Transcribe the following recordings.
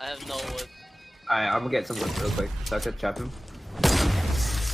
I have no wood. Alright, I'm gonna get some wood real quick so I could trap him.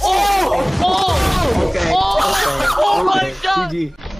Oh! Oh! Okay. Oh! okay, Oh my okay. god! GG.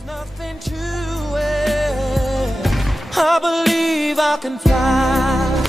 There's nothing to it. I believe I can fly.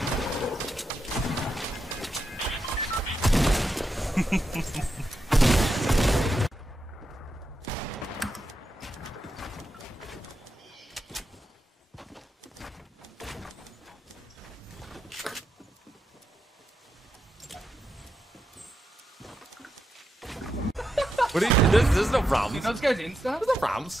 What do you? There's, there's no Rams. Those guys insta? There's no Rams.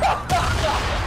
Crap!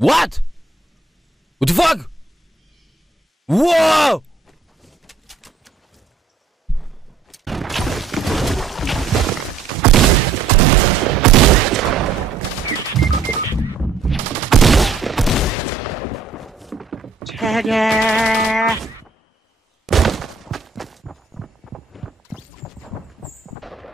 What? What the fuck? Whoa!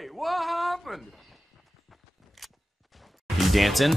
Hey, what happened? You dancing?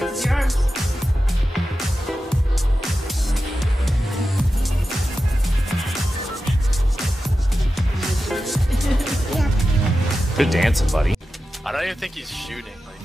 It's yours. Good dancing, buddy. I don't even think he's shooting. Like,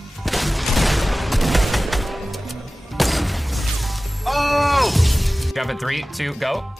Jump in three, two, go.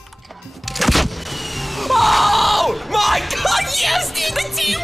Oh my god, yes, dude, the team!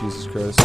Jesus Christ.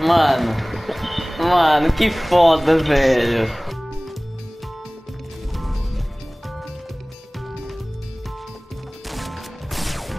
Mano. Mano, que foda, velho.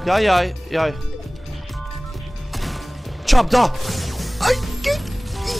Jaj, jaj, jaj. Csapda! Aj,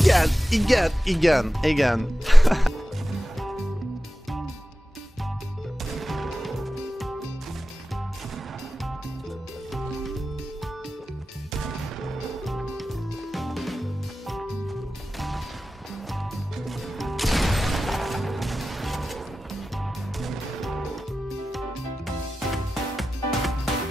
igen, igen, igen, igen.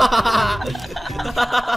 ハハハ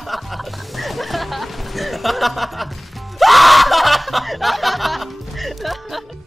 ハ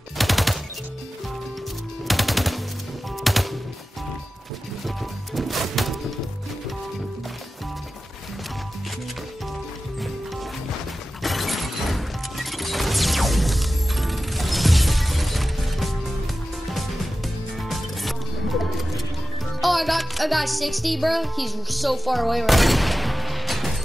I got I got 60, bro. He's so far away right now.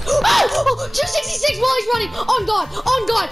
Ah! Oh, oh, 266 while he's running. On God, on God.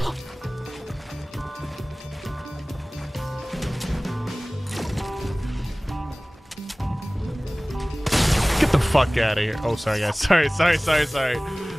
Get the fuck out of here. Oh, sorry, guys. Sorry, sorry, sorry, sorry.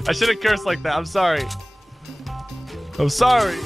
I should have cursed like that. I'm sorry. I'm sorry.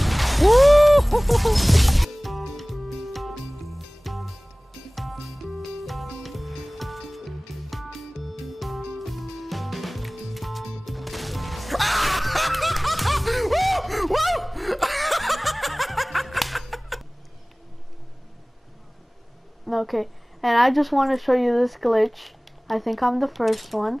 Okay, and I just want to show you this glitch. I think I'm the first one.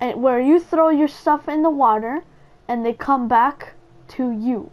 And where you throw your stuff in the water and they come back to you.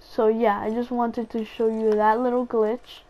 So yeah, I just wanted to show you that little glitch.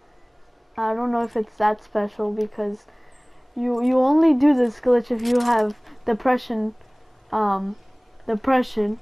I don't know if it's that special because you you only do this glitch if you have depression um depression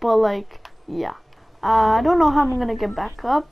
but like yeah uh, I don't know how I'm gonna get back up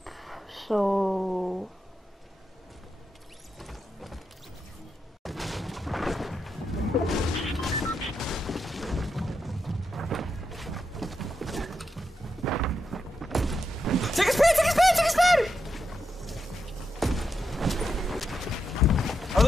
so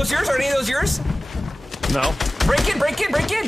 those yours? Are any of those yours? No. Break in, break in, break in!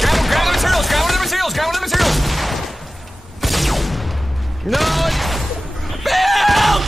Grab, grab the materials, grab one of the materials, grab one of the materials! No! Bam!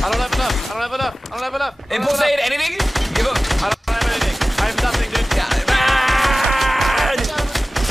I don't have enough. I don't have enough. I don't have enough. I don't Impulse have aid, anything? Give up. I don't have anything. I have nothing, dude. Bad!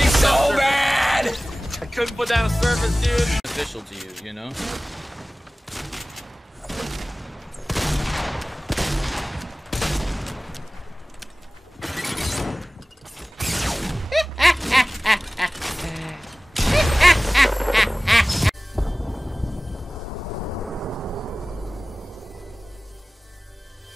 He's so bad! I couldn't put down a surface, dude. Official to you, you know?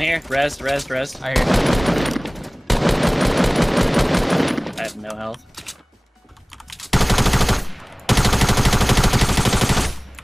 In here. Rest, rest, rest. I hear I have no health.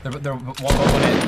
They're, they're one, one hit.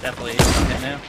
Definitely hit now.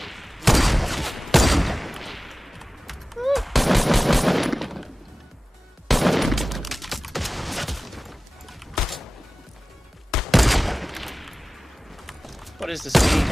What is the speed?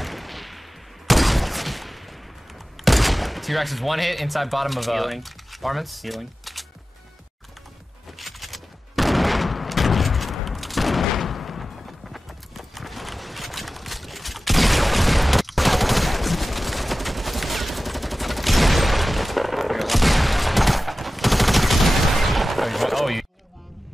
T-Rex is one hit inside bottom of uh, Healing. Armaments. Healing.